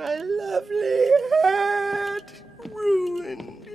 My lovely head ruined.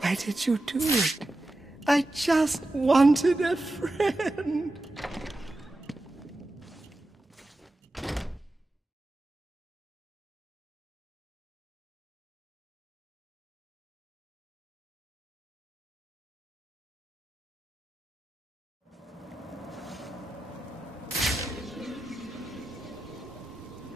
Why did you do it? I just wanted a friend.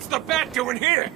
What's the bat doing here?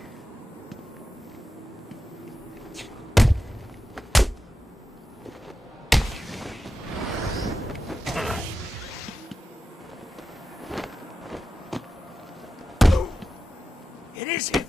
It is him!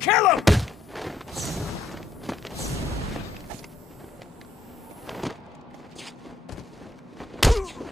Kill him!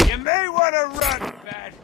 You may want to run, Bat.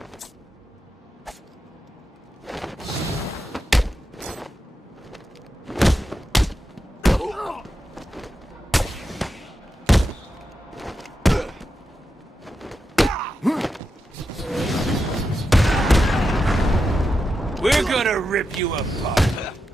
We're gonna rip you apart.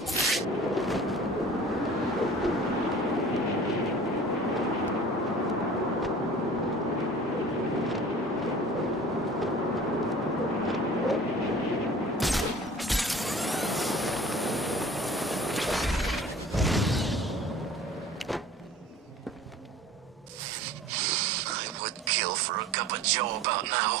Of joe about now.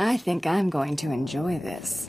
I think I'm going to enjoy this.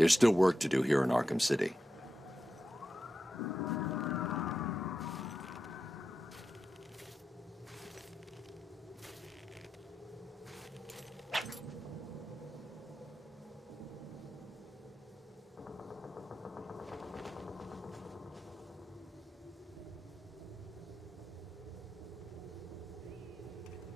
There's still work to do here in Arkham City.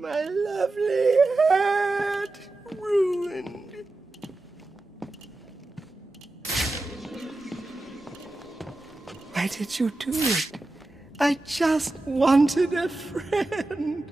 My lovely hat ruined. Why did you do it? I just wanted a friend.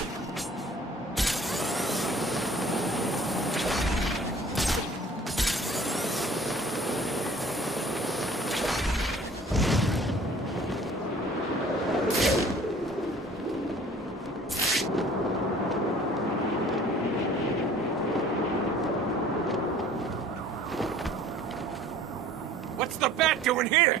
What's the bat doing here?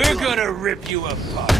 We're gonna rip you apart.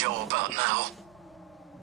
Joe about now.